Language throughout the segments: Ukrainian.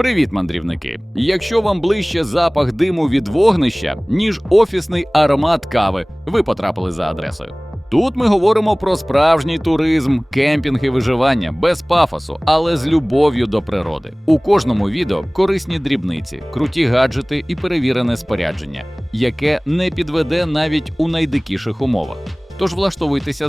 Привіт, мандрівники! Якщо вам ближче запах диму від вогнища, ніж офісний аромат кави, ви потрапили за адресою. Тут ми говоримо про справжній туризм, кемпінг і виживання без пафосу, але з любов'ю до природи. У кожному відео корисні дрібниці, круті гаджети і перевірене спорядження, яке не підведе навіть у найдикіших умовах. Тож влаштовуйтеся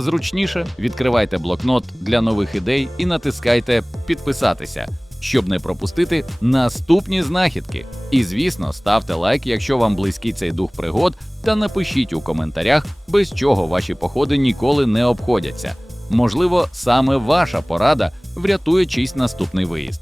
зручніше, відкривайте блокнот для нових ідей і натискайте підписатися, щоб не пропустити наступні знахідки. І звісно, ставте лайк, якщо вам близький цей дух пригод, та напишіть у коментарях, без чого ваші походи ніколи не обходяться. Можливо, саме ваша порада врятує чийсь наступний виїзд.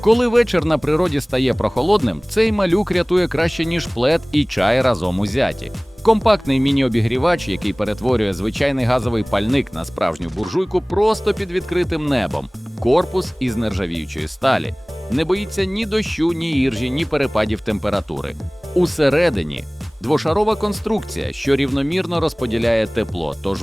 Коли вечір на природі стає прохолодним, цей малюк рятує краще, ніж плед і чай разом узяті. Компактний міні-обігрівач, який перетворює звичайний газовий пальник на справжню буржуйку просто під відкритим небом, корпус із нержавіючої сталі. Не боїться ні дощу, ні іржі, ні перепадів температури. Усередині двошарова конструкція, що рівномірно розподіляє тепло, тож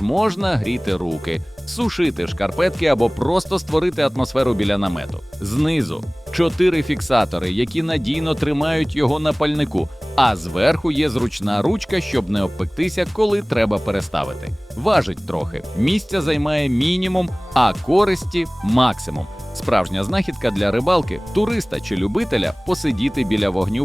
можна гріти руки, сушити шкарпетки або просто створити атмосферу біля намету. Знизу чотири фіксатори, які надійно тримають його на пальнику. А зверху є зручна ручка, щоб не обпектися, коли треба переставити. Важить трохи, місця займає мінімум, а користі максимум. Справжня знахідка для рибалки, туриста чи любителя посидіти біля вогню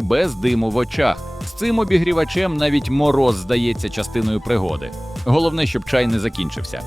без диму в очах. З цим обігрівачем навіть мороз здається частиною пригоди. Головне, щоб чай не закінчився.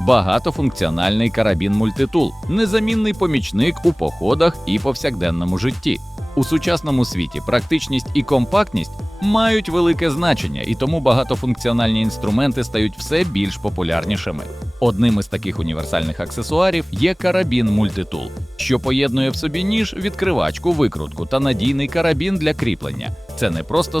Багатофункціональний карабін мультитул, незамінний помічник у походах і повсякденному житті. У сучасному світі практичність і компактність мають велике значення, і тому багатофункціональні інструменти стають все більш популярнішими. Одним із таких універсальних аксесуарів є карабін мультитул, що поєднує в собі ніж, відкривачку, викрутку та надійний карабін для кріплення. Це не просто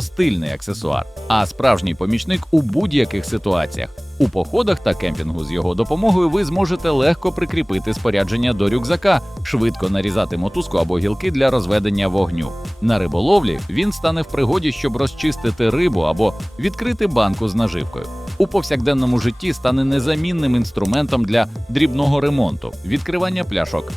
стильний аксесуар, а справжній помічник у будь-яких ситуаціях. У походах та кемпінгу з його допомогою ви зможете легко прикріпити спорядження до рюкзака, швидко нарізати мотузку або гілки для розведення вогню. На риболовлі він стане в пригоді, щоб розчистити рибу або відкрити банку з наживкою. У повсякденному житті стане незамінним інструментом для дрібного ремонту, відкривання пляшок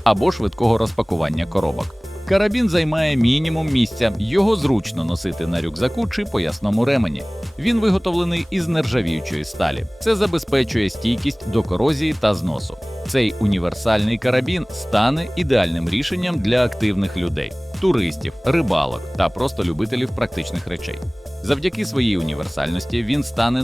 або швидкого розпакування коробок. Карабін займає мінімум місця, його зручно носити на рюкзаку чи поясному ремені. Він виготовлений із нержавіючої сталі. Це забезпечує стійкість до корозії та зносу. Цей універсальний карабін стане ідеальним рішенням для активних людей, туристів, рибалок та просто любителів практичних речей. Завдяки своїй універсальності він стане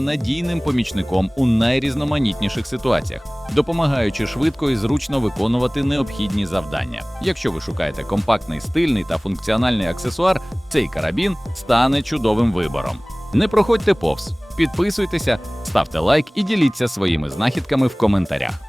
надійним помічником у найрізноманітніших ситуаціях, допомагаючи швидко і зручно виконувати необхідні завдання. Якщо ви шукаєте компактний, стильний та функціональний аксесуар, цей карабін стане чудовим вибором. Не проходьте повз, підписуйтеся, ставте лайк і діліться своїми знахідками в коментарях.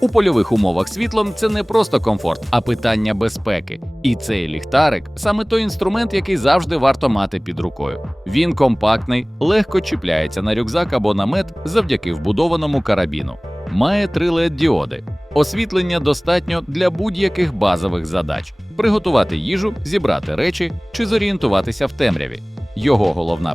У польових умовах світлом це не просто комфорт, а питання безпеки. І цей ліхтарик саме той інструмент, який завжди варто мати під рукою. Він компактний, легко чіпляється на рюкзак або намет завдяки вбудованому карабіну. Має три led діоди. Освітлення достатньо для будь-яких базових задач: приготувати їжу, зібрати речі чи зорієнтуватися в темряві. Його головна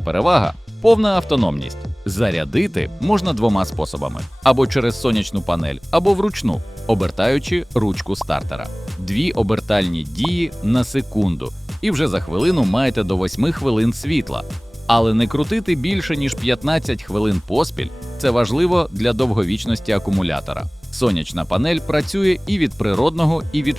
перевага повна автономність. Зарядити можна двома способами: або через сонячну панель, або вручну, обертаючи ручку стартера. Дві обертальні дії на секунду, і вже за хвилину маєте до 8 хвилин світла. Але не крутити більше ніж 15 хвилин поспіль це важливо для довговічності акумулятора. Сонячна панель працює і від природного, і від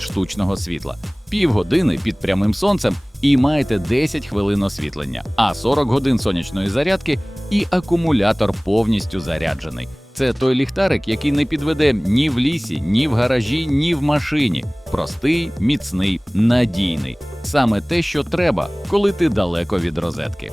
штучного світла. Півгодини під прямим сонцем і маєте 10 хвилин освітлення, а 40 годин сонячної зарядки і акумулятор повністю заряджений. Це той ліхтарик, який не підведе ні в лісі, ні в гаражі, ні в машині. Простий, міцний, надійний. Саме те, що треба, коли ти далеко від розетки.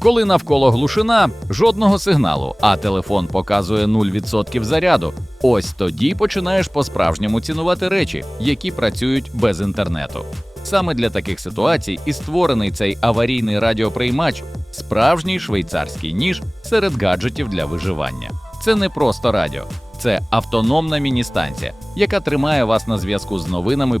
Коли навколо глушина, жодного сигналу, а телефон показує 0% заряду. Ось тоді починаєш по-справжньому цінувати речі, які працюють без інтернету. Саме для таких ситуацій і створений цей аварійний радіоприймач справжній швейцарський ніж серед гаджетів для виживання. Це не просто радіо, це автономна міні-станція, яка тримає вас на зв'язку з новинами,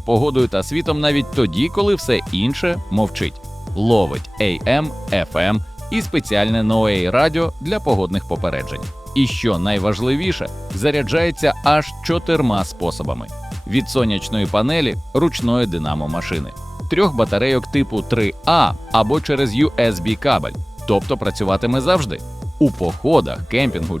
погодою та світом навіть тоді, коли все інше мовчить. Ловить AM, FM і спеціальне Noe радіо для погодних попереджень. І що найважливіше, заряджається аж чотирма способами: від сонячної панелі ручної динамо машини, трьох батарейок типу 3А або через USB кабель, тобто працюватиме завжди. У походах, кемпінгу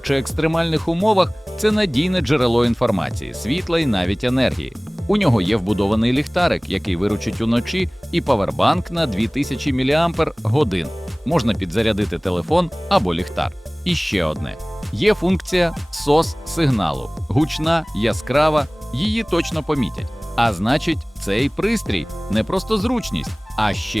чи екстремальних умовах це надійне джерело інформації, світла і навіть енергії. У нього є вбудований ліхтарик, який виручить уночі, і павербанк на 2000 мАч. Можна підзарядити телефон або ліхтар. І ще одне: є функція SOS сигналу, гучна, яскрава, її точно помітять. А значить, цей пристрій не просто зручність, а ще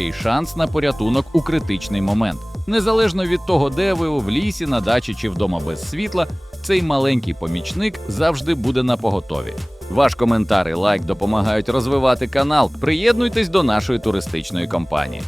й шанс на порятунок у критичний момент. Незалежно від того, де ви в лісі, на дачі чи вдома без світла, цей маленький помічник завжди буде на поготові. Ваш коментар і лайк допомагають розвивати канал. Приєднуйтесь до нашої туристичної компанії.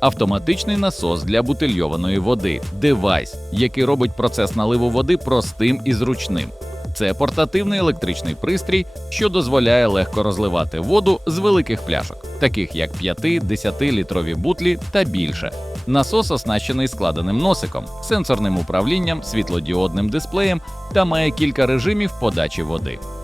Автоматичний насос для бутильйованої води девайс, який робить процес наливу води простим і зручним. Це портативний електричний пристрій, що дозволяє легко розливати воду з великих пляшок, таких як 5-10 літрові бутлі та більше. Насос оснащений складеним носиком, сенсорним управлінням, світлодіодним дисплеєм та має кілька режимів подачі води.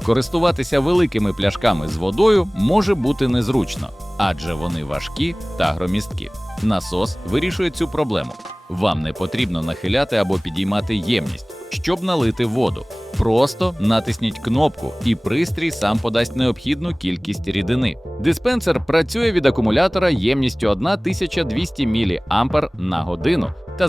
Користуватися великими пляшками з водою може бути незручно, адже вони важкі та громісткі. Насос вирішує цю проблему. Вам не потрібно нахиляти або підіймати ємність, щоб налити воду. Просто натисніть кнопку, і пристрій сам подасть необхідну кількість рідини. Диспенсер працює від акумулятора ємністю 1200 мА на годину та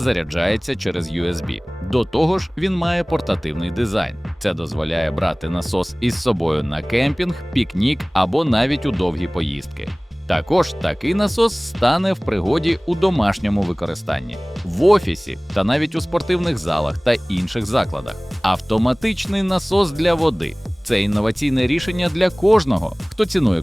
заряджається через USB. До того ж, він має портативний дизайн. Це дозволяє брати насос із собою на кемпінг, пікнік або навіть у довгі поїздки. Також такий насос стане в пригоді у домашньому використанні, в офісі та навіть у спортивних залах та інших закладах. Автоматичний насос для води це інноваційне рішення для кожного, хто цінує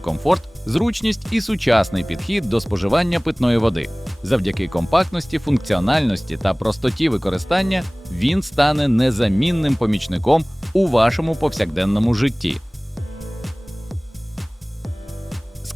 комфорт, зручність і сучасний підхід до споживання питної води. Завдяки компактності, функціональності та простоті використання він стане незамінним помічником у вашому повсякденному житті.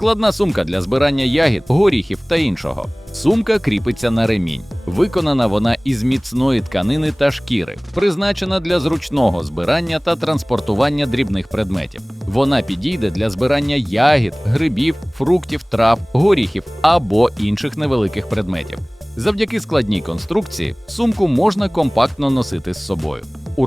Складна сумка для збирання ягід, горіхів та іншого. Сумка кріпиться на ремінь. Виконана вона із міцної тканини та шкіри, призначена для зручного збирання та транспортування дрібних предметів. Вона підійде для збирання ягід, грибів, фруктів, трав, горіхів або інших невеликих предметів. Завдяки складній конструкції сумку можна компактно носити з собою. У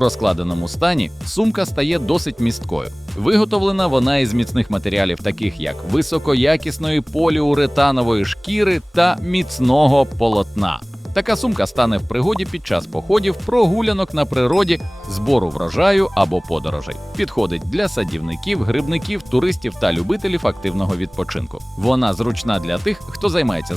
розкладеному стані сумка стає досить місткою. Виготовлена вона із міцних матеріалів, таких як високоякісної поліуретанової шкіри та міцного полотна. Така сумка стане в пригоді під час походів, прогулянок на природі, збору врожаю або подорожей. Підходить для садівників, грибників, туристів та любителів активного відпочинку. Вона зручна для тих, хто займається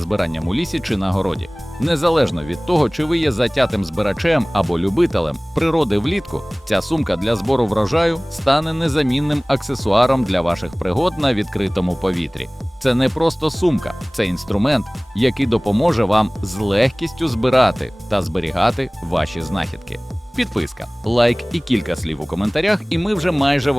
збиранням у лісі чи на городі. Незалежно від того, чи ви є затятим збирачем або любителем природи влітку, ця сумка для збору врожаю стане незамінним аксесуаром для ваших пригод на відкритому повітрі. Це не просто сумка, це інструмент, який допоможе вам з легкістю збирати та зберігати ваші знахідки. Підписка, лайк і кілька слів у коментарях, і ми вже майже в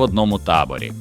одному таборі.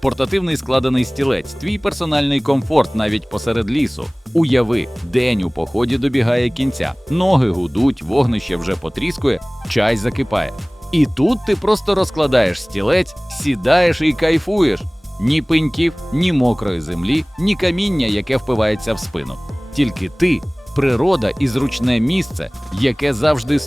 Портативний складений стілець, твій персональний комфорт навіть посеред лісу. Уяви, день у поході добігає кінця, ноги гудуть, вогнище вже потріскує, чай закипає. І тут ти просто розкладаєш стілець, сідаєш і кайфуєш. Ні пеньків, ні мокрої землі, ні каміння, яке впивається в спину. Тільки ти, природа і зручне місце, яке завжди з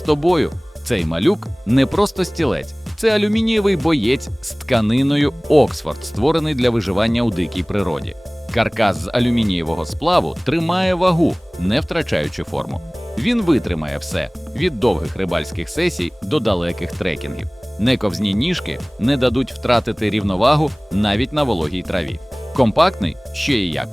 тобою. Цей малюк не просто стілець, це алюмінієвий боєць з тканиною Оксфорд, створений для виживання у дикій природі. Каркас з алюмінієвого сплаву тримає вагу, не втрачаючи форму. Він витримає все від довгих рибальських сесій до далеких трекінгів. Нековзні ніжки не дадуть втратити рівновагу навіть на вологій траві. Компактний ще і як.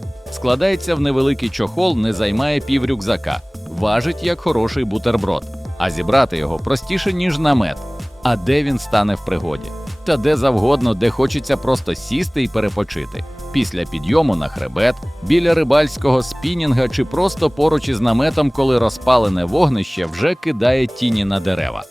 Складається в невеликий чохол, не займає пів рюкзака, важить як хороший бутерброд, а зібрати його простіше, ніж намет. А де він стане в пригоді? Та де завгодно, де хочеться просто сісти і перепочити. Після підйому на хребет, біля рибальського спінінга чи просто поруч із наметом, коли розпалене вогнище вже кидає тіні на дерева.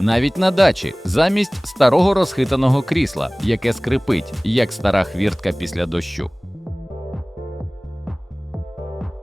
Навіть на дачі, замість старого розхитаного крісла, яке скрипить, як стара хвіртка після дощу.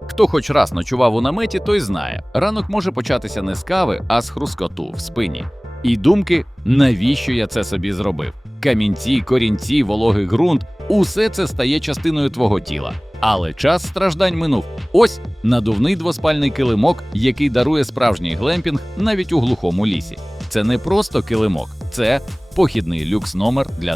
Хто хоч раз ночував у наметі, той знає, ранок може початися не з кави, а з хрускоту в спині. І думки, навіщо я це собі зробив? Камінці, корінці, вологий ґрунт усе це стає частиною твого тіла. Але час страждань минув. Ось надувний двоспальний килимок, який дарує справжній глемпінг навіть у глухому лісі. Це не просто килимок, це похідний люкс номер для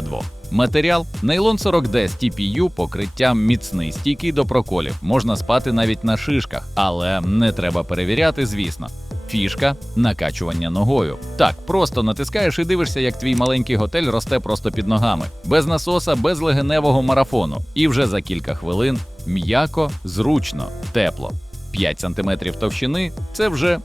двох. Матеріал нейлон 40D з TPU покриттям міцний, стійкий до проколів. Можна спати навіть на шишках, але не треба перевіряти, звісно. Фішка накачування ногою. Так, просто натискаєш і дивишся, як твій маленький готель росте просто під ногами, без насоса, без легеневого марафону. І вже за кілька хвилин м'яко, зручно, тепло. 5 см товщини це вже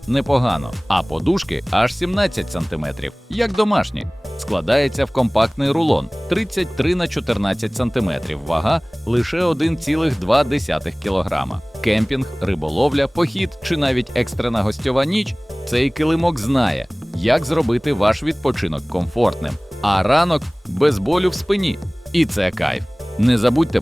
непогано, а подушки аж 17 см, як домашні. Складається в компактний рулон 33 на 14 см, вага лише 1,2 кг. Кемпінг, риболовля, похід чи навіть екстрена гостьова ніч цей килимок знає, як зробити ваш відпочинок комфортним, а ранок без болю в спині. І це кайф. Не забудьте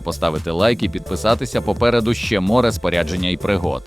поставити лайк і підписатися попереду ще море спорядження і пригод.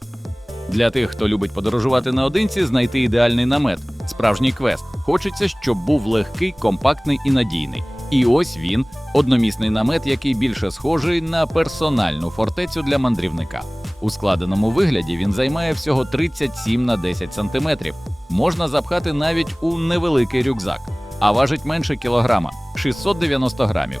Для тих, хто любить подорожувати наодинці, знайти ідеальний намет, справжній квест. Хочеться, щоб був легкий, компактний і надійний. І ось він одномісний намет, який більше схожий на персональну фортецю для мандрівника. У складеному вигляді він займає всього 37 на 10 сантиметрів. Можна запхати навіть у невеликий рюкзак, а важить менше кілограма 690 грамів.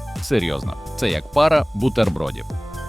Серйозно, це як пара бутербродів.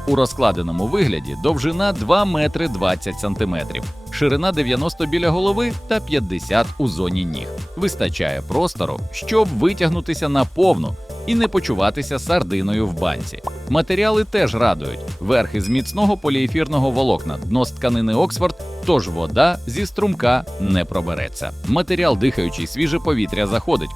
У розкладеному вигляді довжина 2 метри 20 сантиметрів, ширина 90 біля голови та 50 у зоні ніг. Вистачає простору, щоб витягнутися на повну і не почуватися сардиною в банці. Матеріали теж радують: верх із міцного поліефірного волокна, дно з тканини Оксфорд, тож вода зі струмка не пробереться. Матеріал дихаючий, свіже повітря заходить,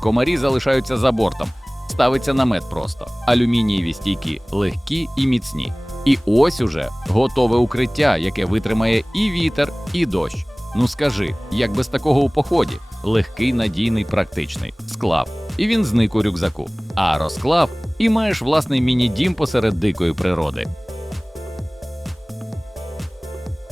комарі залишаються за бортом. Ставиться намет просто. Алюмінієві стійки легкі і міцні. І ось уже готове укриття, яке витримає і вітер, і дощ. Ну скажи, як без такого у поході? Легкий, надійний, практичний. Склав. І він зник у рюкзаку. А розклав і маєш власний міні-дім посеред дикої природи.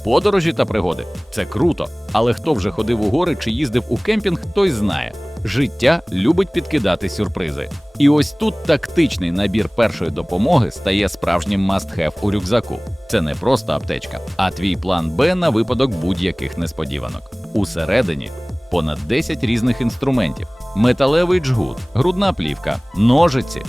Подорожі та пригоди це круто. Але хто вже ходив у гори чи їздив у кемпінг, той знає. Життя любить підкидати сюрпризи. І ось тут тактичний набір першої допомоги стає справжнім must-have у рюкзаку. Це не просто аптечка, а твій план Б на випадок будь-яких несподіванок. Усередині понад 10 різних інструментів: металевий джгут, грудна плівка, ножиці,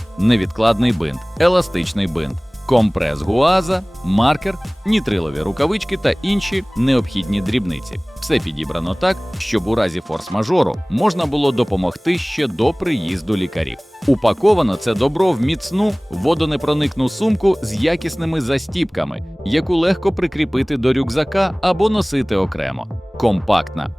невідкладний бинт, еластичний бинт. Компрес гуаза, маркер, нітрилові рукавички та інші необхідні дрібниці. Все підібрано так, щоб у разі форс-мажору можна було допомогти ще до приїзду лікарів. Упаковано це добро в міцну водонепроникну сумку з якісними застіпками, яку легко прикріпити до рюкзака або носити окремо. Компактна,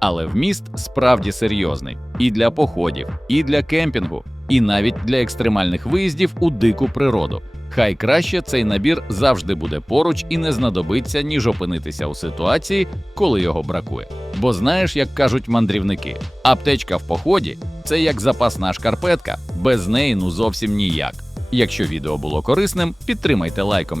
але вміст справді серйозний і для походів, і для кемпінгу, і навіть для екстремальних виїздів у дику природу. Хай краще цей набір завжди буде поруч і не знадобиться, ніж опинитися у ситуації, коли його бракує. Бо знаєш, як кажуть мандрівники, аптечка в поході це як запасна шкарпетка, без неї ну зовсім ніяк. Якщо відео було корисним, підтримайте лайком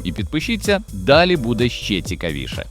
і підпишіться, далі буде ще цікавіше.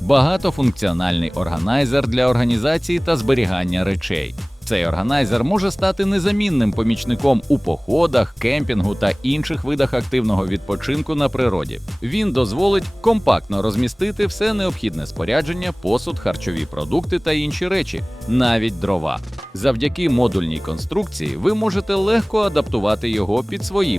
Багатофункціональний органайзер для організації та зберігання речей. Цей органайзер може стати незамінним помічником у походах, кемпінгу та інших видах активного відпочинку на природі. Він дозволить компактно розмістити все необхідне спорядження, посуд, харчові продукти та інші речі, навіть дрова. Завдяки модульній конструкції ви можете легко адаптувати його під свої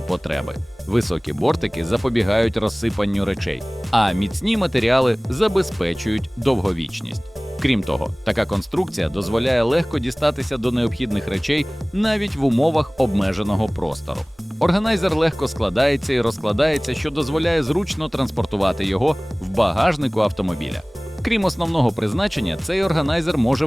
потреби. Високі бортики запобігають розсипанню речей, а міцні матеріали забезпечують довговічність. Крім того, така конструкція дозволяє легко дістатися до необхідних речей навіть в умовах обмеженого простору. Органайзер легко складається і розкладається, що дозволяє зручно транспортувати його в багажнику автомобіля. Крім основного призначення, цей органайзер може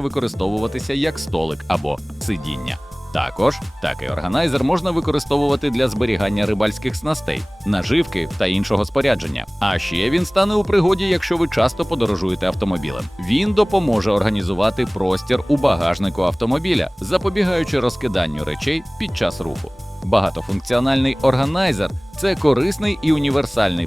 використовуватися як столик або сидіння. Також такий органайзер можна використовувати для зберігання рибальських снастей, наживки та іншого спорядження. А ще він стане у пригоді, якщо ви часто подорожуєте автомобілем. Він допоможе організувати простір у багажнику автомобіля, запобігаючи розкиданню речей під час руху. Багатофункціональний органайзер це корисний і універсальний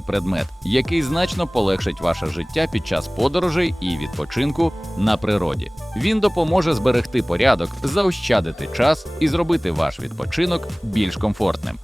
предмет, який значно полегшить ваше життя під час подорожей і відпочинку на природі. Він допоможе зберегти порядок, заощадити час і зробити ваш відпочинок більш комфортним.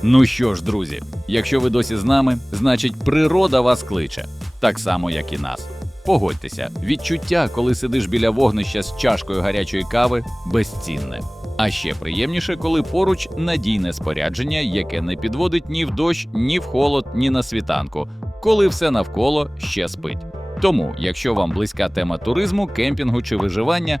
Ну що ж, друзі, якщо ви досі з нами, значить природа вас кличе, так само як і нас. Погодьтеся, відчуття, коли сидиш біля вогнища з чашкою гарячої кави, безцінне. А ще приємніше, коли поруч надійне спорядження, яке не підводить ні в дощ, ні в холод, ні на світанку, коли все навколо ще спить. Тому, якщо вам близька тема туризму, кемпінгу чи виживання,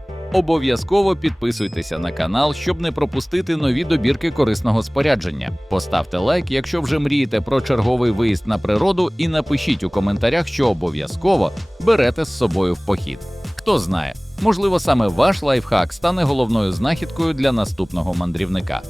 обов'язково підписуйтеся на канал, щоб не пропустити нові добірки корисного спорядження. Поставте лайк, якщо вже мрієте про черговий виїзд на природу, і напишіть у коментарях, що обов'язково берете з собою в похід. Хто знає, можливо, саме ваш лайфхак стане головною знахідкою для наступного мандрівника.